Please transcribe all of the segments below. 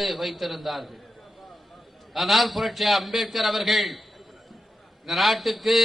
வைத்திருந்தார்கள். ஆனால் புரட்சி அம்பேத்கர் அவர்கள் இந்த நாட்டுக்கு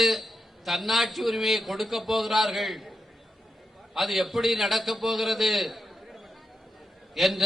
தன்னாட்சி உரிமையை கொடுக்க போகிறார்கள். அது எப்படி நடக்கப் போகிறது என்ற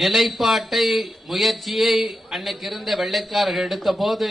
நிலைப்பாட்டை முயற்சியை அன்னைக்கு இருந்த வெள்ளைக்காரர்கள் எடுத்த போது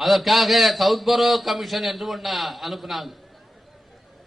அதற்காக சவுத்பரோ கமிஷன் என்று ஒண்ணு அனுப்புனாங்க.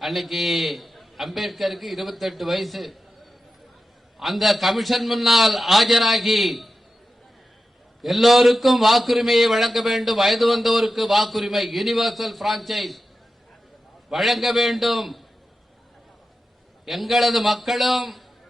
அன்னைக்கு அம்பேத்கருக்கு 28 வயசு. அந்த கமிஷன் முன்னால் ஆஜராகி எல்லோருக்கும் வாக்குரிமையை வழங்க வேண்டும் வயது வந்தோருக்கு வாக்குரிமை யூனிவர்சல் பிரான்சைஸ் வழங்க வேண்டும். எங்களது மக்களும்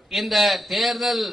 இந்த தேர்தல்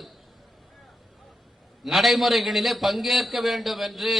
நடைமுறைகளிலே பங்கேற்க வேண்டும் என்று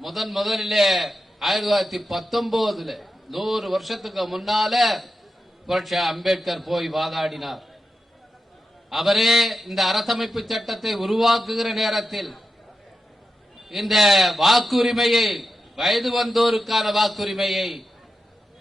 முதன் முதலிலே ஆயிரத்தி தொள்ளாயிரத்தி பத்தொன்பதுல நூறு வருஷத்துக்கு முன்னால புரட்சி அம்பேத்கர் போய் வாதாடினார். அவரே இந்த அரசமைப்பு சட்டத்தை உருவாக்குகிற நேரத்தில் இந்த வாக்குரிமையை வயது வந்தோருக்கான வாக்குரிமையை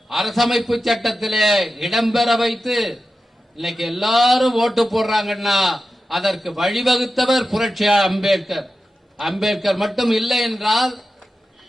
அரசமைப்பு சட்டத்திலே இடம்பெற வைத்து இன்னைக்கு எல்லாரும் ஓட்டு போடுறாங்கன்னா அதற்கு வழிவகுத்தவர் புரட்சியா அம்பேத்கர். அம்பேத்கர் மட்டும் இல்லை என்றால்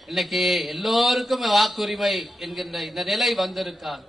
இன்னைக்கு எல்லோருக்கும் வாக்குரிமை என்கின்ற இந்த நிலை வந்திருக்கார்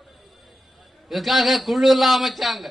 இதுக்காக குழு எல்லாம் அமைச்சாங்க.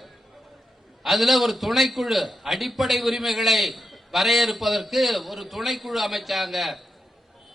அதுல ஒரு துணைக்குழு அடிப்படை உரிமைகளை வரையறுப்பதற்கு ஒரு துணைக்குழு அமைச்சாங்க.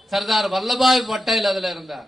சர்தார் வல்லபாய் பட்டேல் அதுல இருந்தார்.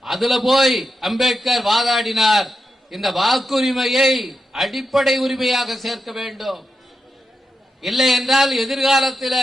அதுல போய் அம்பேத்கர் வாதாடினார். இந்த வாக்குரிமையை அடிப்படை உரிமையாக சேர்க்க வேண்டும். இல்லை என்றால் எதிர்காலத்தில்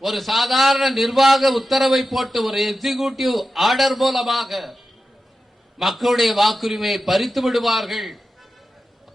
ஒரு சாதாரண நிர்வாக உத்தரவை போட்டு ஒரு எக்ஸிகூட்டிவ் ஆர்டர் மூலமாக மக்களுடைய வாக்குரிமையை பறித்து விடுவார்கள்.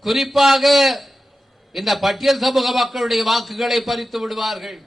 குறிப்பாக இந்த பட்டியல் சமூக மக்களுடைய வாக்குகளை பறித்து விடுவார்கள்.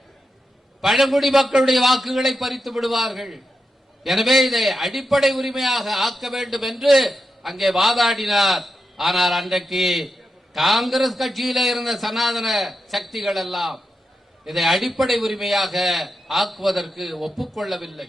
பழங்குடி மக்களுடைய வாக்குகளை பறித்து விடுவார்கள். எனவே இதை அடிப்படை உரிமையாக ஆக்க வேண்டும் என்று அங்கே வாதாடினார். ஆனால் அன்றைக்கு காங்கிரஸ் கட்சியில இருந்த சனாதன சக்திகள் எல்லாம் இதை அடிப்படை உரிமையாக ஆக்குவதற்கு ஒப்புக்கொள்ளவில்லை.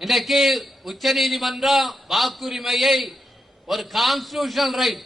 இன்றைக்கு உச்சநீதிமன்றம் வாக்குரிமையை ஒரு கான்ஸ்டியூஷனல் ரைட்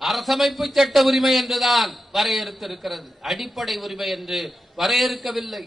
அரசமைப்பு சட்ட உரிமை என்றுதான் வரையறுத்திருக்கிறது. அடிப்படை உரிமை என்று வரையறுக்கவில்லை.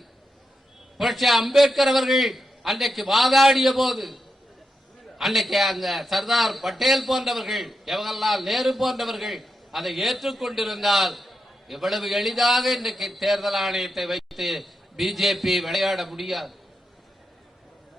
புரட்சி அம்பேத்கர் அவர்கள் அன்றைக்கு வாதாடிய போது அன்னைக்கு அந்த சர்தார் பட்டேல் போன்றவர்கள் ஜவஹர்லால் நேரு போன்றவர்கள் அதை ஏற்றுக்கொண்டிருந்தால் எவ்வளவு எளிதாக இன்றைக்கு தேர்தல் ஆணையத்தை வைத்து பிஜேபி விளையாட முடியாது.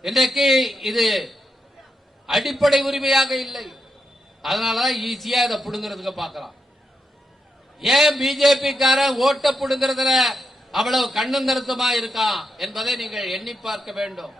இன்றைக்கு இது அடிப்படை உரிமையாக இல்லை. அதனாலதான் ஈஸியா இதை புடுங்கிறதுக்கு பார்க்கலாம். ஏன் பிஜேபி காரன் ஓட்ட புடுங்கிறதுல அவ்வளவு கண்ணும் நிறுத்தமா இருக்கான் என்பதை நீங்கள் எண்ணி பார்க்க வேண்டும்.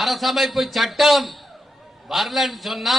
அரசமைப்பு சட்டம் வரலன்னு சொன்னா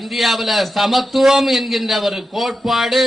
இந்தியாவில் சமத்துவம் என்கின்ற ஒரு கோட்பாடு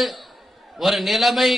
ஒரு நிலைமை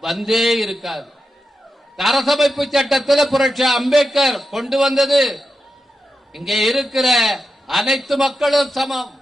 வந்தே இருக்காது. அரசமைப்பு சட்டத்தில் புரட்சி அம்பேத்கர் கொண்டு வந்தது. இங்கே இருக்கிற அனைத்து மக்களும் சமம்.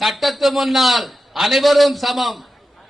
சட்டத்து முன்னால் அனைவரும் சமம்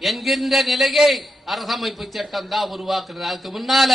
என்கின்ற நிலையை அரசமைப்பு சட்டம் தான் உருவாக்குறது அதுக்கு முன்னால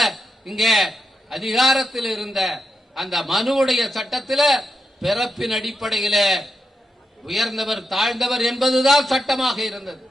இங்க அதிகாரத்தில் இருந்த அந்த மனுவுடைய சட்டத்தில பிறப்பின் அடிப்படையில உயர்ந்தவர் தாழ்ந்தவர் என்பதுதான் சட்டமாக இருந்தது.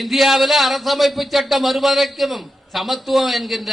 இந்தியாவில் அரசமைப்பு சட்டம் வருவதற்கும் சமத்துவம் என்கின்ற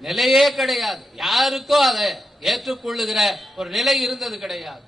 நிலையே கிடையாது. யாருக்கோ அதை ஏற்றுக்கொள்ளுகிற ஒரு நிலை இருந்தது கிடையாது.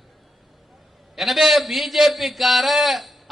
எனவே பிஜேபி கார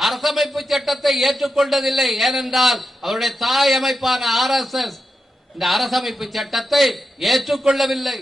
அரசமைப்பு சட்டத்தை ஏற்றுக்கொண்டதில்லை. ஏனென்றால் அவருடைய தாய் அமைப்பான ஆர் எஸ் எஸ் இந்த அரசமைப்பு சட்டத்தை ஏற்றுக்கொள்ளவில்லை.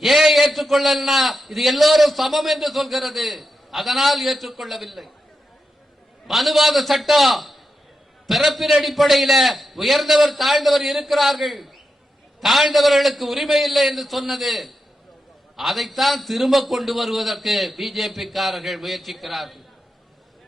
ஏன் ஏற்றுக்கொள்ளலனா இது எல்லோரும் சமம் என்று சொல்கிறது. அதனால் ஏற்றுக்கொள்ளவில்லை. மனுவாத சட்டம் பிறப்பின் அடிப்படையில உயர்ந்தவர் தாழ்ந்தவர் இருக்கிறார்கள். தாழ்ந்தவர்களுக்கு உரிமை இல்லை என்று சொன்னது. அதைத்தான் திரும்ப கொண்டு வருவதற்கு பிஜேபிக்காரர்கள் முயற்சிக்கிறார்கள்.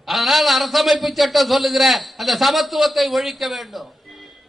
அதனால் அரசமைப்பு சட்டம் சொல்லுகிற அந்த சமத்துவத்தை ஒழிக்க வேண்டும்.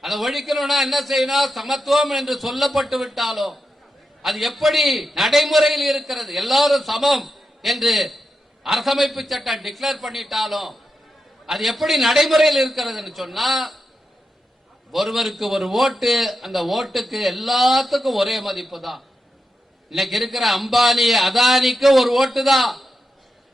அதை ஒழிக்கணும்னா என்ன செய்யணும்? சமத்துவம் என்று சொல்லப்பட்டு விட்டாலும் அது எப்படி நடைமுறையில் இருக்கிறது? எல்லாரும் சமம் என்று அரசமைப்பு சட்டம் டிக்ளேர் பண்ணிட்டாலும் அது எப்படி நடைமுறையில் இருக்கிறதுன்னு சொன்னா ஒருவருக்கு ஒரு ஓட்டு அந்த ஓட்டுக்கு எல்லாத்துக்கும் ஒரே மதிப்பு தான். இன்னைக்கு இருக்கிற அம்பானி அதானிக்கு ஒரு ஓட்டு தான்.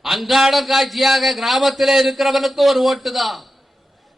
அன்றாட காட்சியாக கிராமத்தில் இருக்கிறவனுக்கு ஒரு ஓட்டு தான்.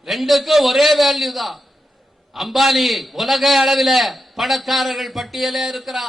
ரெண்டுக்கும் ஒரே வேல்யூ தான். அம்பானி உலக அளவில் பணக்காரர்கள் பட்டியலே இருக்கிறா.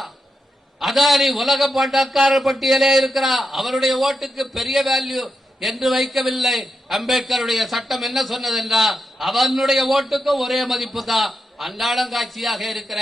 அதானி உலக பணக்காரர் பட்டியலே இருக்கிறா. அவருடைய ஓட்டுக்கு பெரிய வேல்யூ என்று வைக்கவில்லை. அம்பேத்கருடைய சட்டம் என்ன சொன்னது என்றால் அவனுடைய ஓட்டுக்கும் ஒரே மதிப்பு தான். அன்னாடங்காட்சியாக இருக்கிற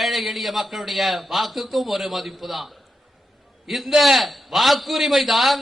ஏழை எளிய மக்களுடைய வாக்குக்கும் ஒரு மதிப்பு தான் இந்த வாக்குரிமை தான்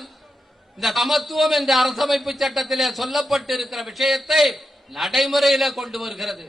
இந்த சமத்துவம் என்ற அரசமைப்பு சட்டத்திலே சொல்லப்பட்டிருக்கிற விஷயத்தை நடைமுறையில கொண்டு வருகிறது.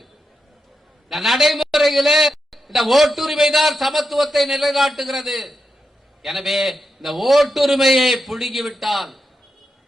இந்த நடைமுறையிலே இந்த ஓட்டுரிமை தான் சமத்துவத்தை நிலைநாட்டுகிறது. எனவே இந்த ஓட்டுரிமையை புழுங்கிவிட்டால்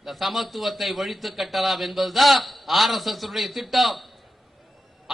இந்த சமத்துவத்தை ஒழித்து கட்டலாம் என்பதுதான் ஆர் எஸ் எஸ் திட்டம்.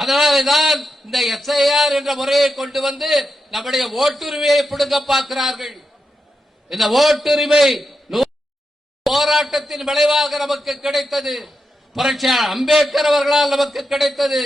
அதனால்தான் இந்த எஸ்ஐஆர் என்ற முறையை கொண்டு வந்து நம்முடைய ஓட்டுரிமையை பிடுங்க பார்க்கிறார்கள். இந்த ஓட்டுரிமை போராட்டத்தின் விளைவாக நமக்கு கிடைத்தது. புரட்சியாளர் அம்பேத்கர் அவர்களால் நமக்கு கிடைத்தது.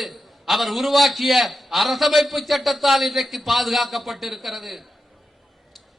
அவர் உருவாக்கிய அரசமைப்பு சட்டத்தால் இன்றைக்கு பாதுகாக்கப்பட்டிருக்கிறது.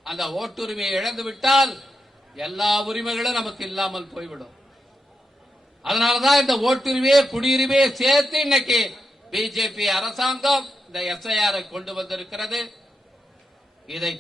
அந்த ஓட்டுரிமையை இழந்து விட்டால் எல்லா உரிமைகளும் நமக்கு இல்லாமல் போய்விடும். அதனாலதான் இந்த ஓட்டுரிமையை குடியுரிமையை சேர்த்து இன்னைக்கு பிஜேபி அரசாங்கம் இந்த எஸ்ஐஆரை கொண்டு வந்திருக்கிறது. இதை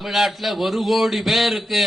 தமிழ்நாட்டில் ஒரு கோடி பேருக்கு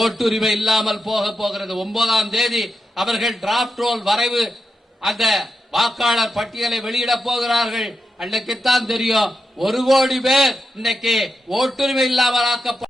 ஓட்டுரிமை இல்லாமல் போக போகிறது. ஒன்பதாம் தேதி அவர்கள் டிராப்ட் ரோல் வரைவு அந்த வாக்காளர் பட்டியலை வெளியிட போகிறார்கள். அன்னைக்குத்தான் தெரியும். ஒரு கோடி பேர் இன்னைக்கு ஓட்டுரிமை இல்லாமல் ஆக்கப்ப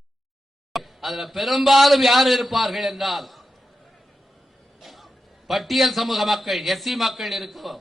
அதுல பெரும்பாலும் யார் இருப்பார்கள் என்றால் பட்டியல் சமூக மக்கள் எஸ்சி மக்கள் இருக்கும்.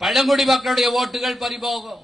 பழங்குடி மக்களுடைய ஓட்டுகள் பறிபோகும்.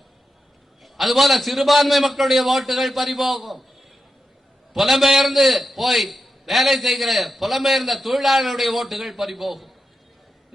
அதுபோல சிறுபான்மை மக்களுடைய ஓட்டுகள் பறிபோகும். புலம்பெயர்ந்து போய் வேலை செய்கிற புலம்பெயர்ந்த தொழிலாளர்களுடைய ஓட்டுகள் பறிபோகும்.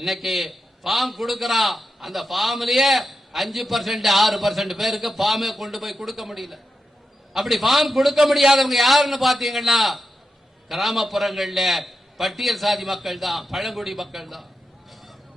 இன்னைக்கு ஃபார்ம் கொடுக்கறா அந்த ஃபார்ம்லயே அஞ்சு பர்சன்ட் ஆறு பர்சன்ட் பேருக்கு ஃபார்மே கொண்டு போய் கொடுக்க முடியல. அப்படி ஃபார்ம் கொடுக்க முடியாதவங்க யாருன்னு பாத்தீங்கன்னா கிராமப்புறங்கள்ல பட்டியல் சாதி மக்கள் தான் பழங்குடி மக்கள் தான்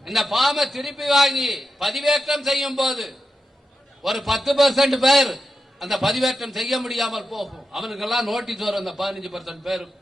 இந்த ஃபார்மை திருப்பி வாங்கி பதிவேற்றம் செய்யும் போது ஒரு பத்து பர்சன்ட் பேர் அந்த பதிவேற்றம் செய்ய முடியாமல் போகும். அவனுக்கெல்லாம் நோட்டீஸ் வரும் அந்த பதினஞ்சு பர்சன்ட் பேரும்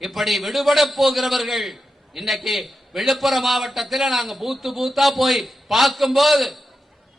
இப்படி விடுபட போகிறவர்கள் இன்னைக்கு விழுப்புரம் மாவட்டத்தில் நாங்க பூத்து பூத்தா போய் பார்க்கும்போது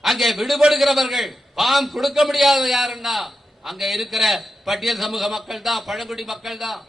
அங்கே விடுபடுகிறவர்கள் பாம் கொடுக்க முடியாத யாருன்னா அங்க இருக்கிற பட்டியல் சமூக மக்கள் தான் பழங்குடி மக்கள் தான்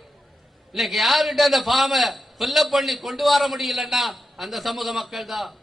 இன்னைக்கு யாருகிட்ட அந்த ஃபார்மை ஃபில்லப் பண்ணி கொண்டு வர முடியலன்னா அந்த சமூக மக்கள் தான்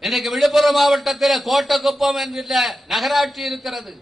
இன்னைக்கு விழுப்புரம் மாவட்டத்தில் கோட்டக்குப்பம் என்கின்ற நகராட்சி இருக்கிறது.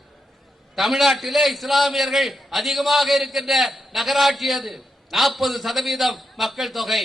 தமிழ்நாட்டிலே இஸ்லாமியர்கள் அதிகமாக இருக்கின்ற நகராட்சி அது. நாற்பது சதவீதம் மக்கள் தொகை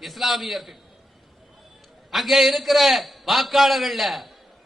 இஸ்லாமியர்கள். அங்கே இருக்கிற வாக்காளர்கள்ல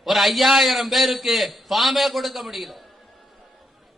ஒரு ஐயாயிரம் பேருக்கு ஃபார்மே கொடுக்க முடியல.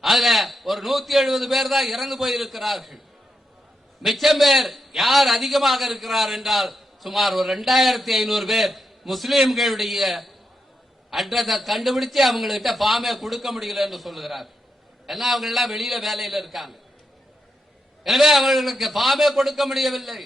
அதுல ஒரு நூத்தி எழுபது பேர் தான் இறந்து போயிருக்கிறார்கள். மிச்சம் பேர் யார் அதிகமாக இருக்கிறார் என்றால் சுமார் ஒரு ரெண்டாயிரத்தி ஐநூறு பேர் முஸ்லீம்களுடைய அட்ரஸை கண்டுபிடிச்சு அவங்ககிட்ட ஃபார்மே கொடுக்க முடியல என்று சொல்லுகிறார். ஏன்னா அவங்க எல்லாம் வெளியில வேலையில இருக்காங்க. எனவே அவர்களுக்கு ஃபார்மே கொடுக்க முடியவில்லை.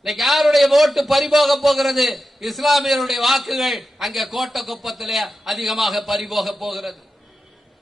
இன்னைக்கு யாருடைய ஓட்டு பறிபோக போகிறது? இஸ்லாமியருடைய வாக்குகள் அங்கே கோட்டை குப்பத்திலே அதிகமாக பறிபோக போகிறது.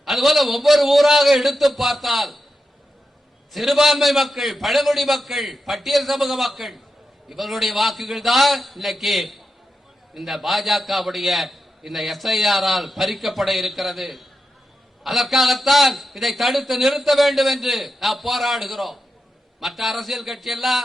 அதுபோல ஒவ்வொரு ஊராக எடுத்து பார்த்தால் சிறுபான்மை மக்கள் பழங்குடி மக்கள் பட்டியல் சமூக மக்கள் இவர்களுடைய வாக்குகள் தான் இன்னைக்கு இந்த பாஜகவுடைய இந்த எஸ்ஐஆரால் பறிக்கப்பட இருக்கிறது. அதற்காகத்தான் இதை தடுத்து நிறுத்த வேண்டும் என்று நாம் போராடுகிறோம். மற்ற அரசியல் கட்சி எல்லாம்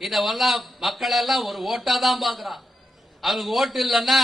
இதெல்லாம் மக்கள் எல்லாம் ஒரு ஓட்டா தான் பாக்குறான் அவனுக்கு ஓட்டு இல்லைன்னா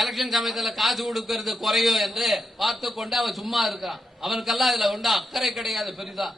எலெக்ஷன் சமயத்தில் காசு கொடுக்கறது குறையும் என்று பார்த்து கொண்டு அவன் சும்மா இருக்கிறான். அவனுக்கெல்லாம் இதுல ஒன்றும் அக்கறை கிடையாது பெரிதா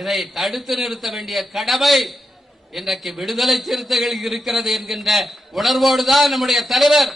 இதை தடுத்து நிறுத்த வேண்டிய கடமை இன்றைக்கு விடுதலை சிறுத்தைகள் இருக்கிறது என்கின்ற உணர்வோடு தான் நம்முடைய தலைவர்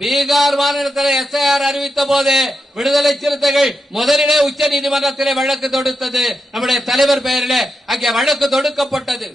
பீகார் மாநிலத்தில் எஸ்ஐஆர் அறிவித்த போது விடுதலை சிறுத்தைகள் முதலிலே உச்ச நீதிமன்றத்திலே வழக்கு தொடுத்தது நம்முடைய தலைவர் பெயரிலே. அங்கே வழக்கு தொடுக்கப்பட்டது.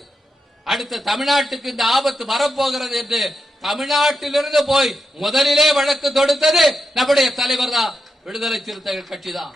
அடுத்து தமிழ்நாட்டுக்கு இந்த ஆபத்து வரப்போகிறது என்று தமிழ்நாட்டிலிருந்து போய் முதலிலே வழக்கு தொடுத்தது நம்முடைய தலைவர் தான். விடுதலை சிறுத்தைகள் கட்சி தான்.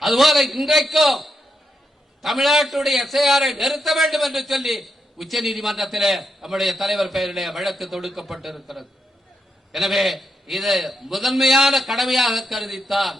அதுபோல இன்றைக்கும் தமிழ்நாட்டுடைய எஸ்ஐஆரை நிறுத்த வேண்டும் என்று சொல்லி உச்ச நீதிமன்றத்திலே நம்முடைய தலைவர் பெயரிலே வழக்கு தொடுக்கப்பட்டிருக்கிறது. எனவே இது முதன்மையான கடமையாக கருதித்தான்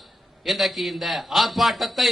இன்றைக்கு இந்த ஆர்ப்பாட்டத்தை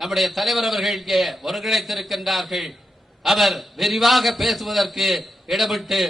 நம்முடைய தலைவர் அவர்கள் இங்கே ஒருங்கிணைத்திருக்கின்றார்கள். அவர் விரிவாக பேசுவதற்கு இடமிட்டு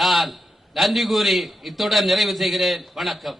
நான் நன்றி கூறி இத்துடன் நிறைவு செய்கிறேன். வணக்கம்.